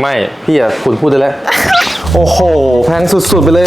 ไม่ พี่อะคุณพูดได้แล้ว โอ้โห แพงสุดๆไปเลย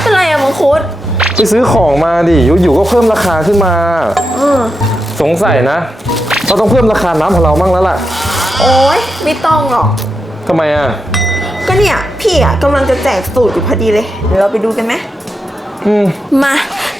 เป็นไรอะมังคุดไปซื้อของมาดิอยู่ๆก็เพิ่มราคาขึ้นมาอืมสงสัยนะเราต้องเพิ่มราคาน้ำของเราบ้างแล้วล่ะโอ๊ย ไม่ต้องหรอก ทำไมอะ ก็เนี่ย พี่อะกำลังจะแจกสูตรอยู่พอดีเลย เดี๋ยวเราไปดูกันไหมอืม มา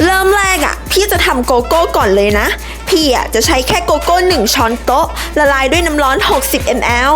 เริ่มแรกอะพี่จะทำโกโก้ก่อนเลยนะ พี่อะจะใช้แค่โกโก้ 1 ช้อนโต๊ะ ละลายด้วยน้ำร้อน 60 ml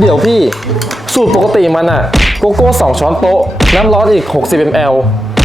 เดี๋ยวพี่ สูตรปกติมันอะโกโก้ 2 ช้อนโต๊ะ น้ำร้อนอีก 60 ml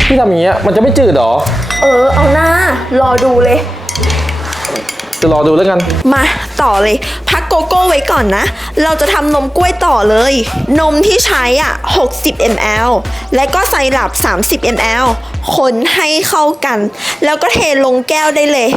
พี่ทำอย่างเงี้ยมันจะไม่จืดเหรอ เออ เอาหน้ารอดูเลย จะรอดูแล้วกัน มาต่อเลย พักโกโก้ไว้ก่อนนะ เราจะทำนมกล้วยต่อเลย นมที่ใช้อะ 60 ml และก็ไซรัป 30 ml คนให้เข้ากัน แล้วก็เทลงแก้วได้เลย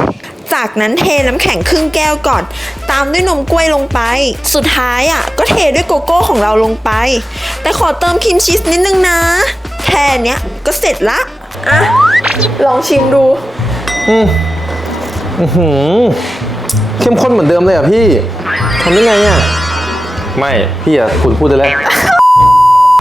จากนั้นเทน้ำแข็งครึ่งแก้วก่อน ตามด้วยนมกล้วยลงไป สุดท้ายอะก็เทด้วยโกโก้ของเราลงไป แต่ขอเติมครีมชีสนิดนึงนะ แค่เนี้ยก็เสร็จละอะลองชิมดู อืมอื้อหือเข้มข้นเหมือนเดิมเลยอะพี่ทำได้ไงอะไม่พี่อะคุณพูดได้แล้ว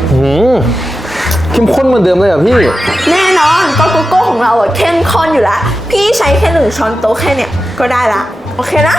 อื้อหือเข้มข้นเหมือนเดิมเลยอะพี่ แน่นอนก็โกโก้ของเราอะเข้มข้นอยู่แล้ว พี่ใช้แค่หนึ่งช้อนโต๊ะแค่เนี้ยก็ได้ละ โอเคนะ